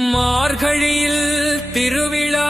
மார்கழியில் திருவிழா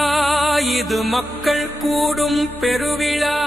இது மக்கள் கூடும் பெருவிழா.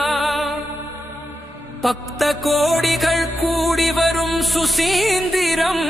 பக்த கோடிகள் கூடி வரும் சுசீந்திரம்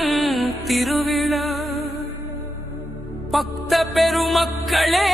திருவிழா. பக்த பெருமக்களே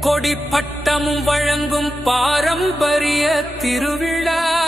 கொடிப்பட்டமும் வழங்கும் பாரம்பரிய திருவிழா.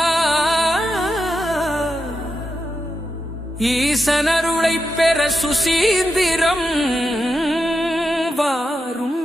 ஈசனருளை பெற சுசீந்திரம் வாரும்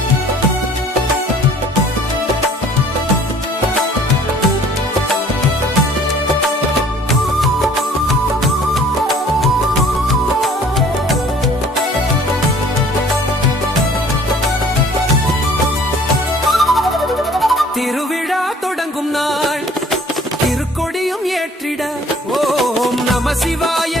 I see why.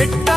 எட்ட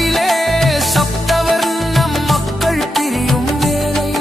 வாழ்விலே சப்தவர் நம் மக்கள் பிரியும் வேலை.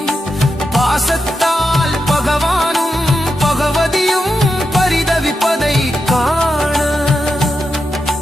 பாசத்தால் பகவானும் பகவதியும் பரிதவிப்பதை காண.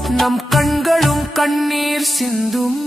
நம் கண்களும் கண்ணீர் சிந்தும்.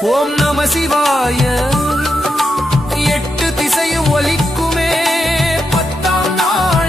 ஓம் நம சிவாய. எட்டு திசையும் ஒலிக்குமே. பத்தாம் நாள்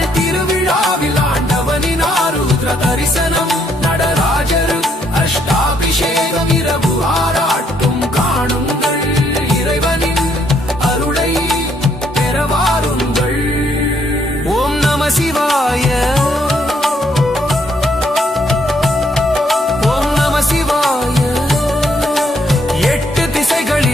தரிசனம்.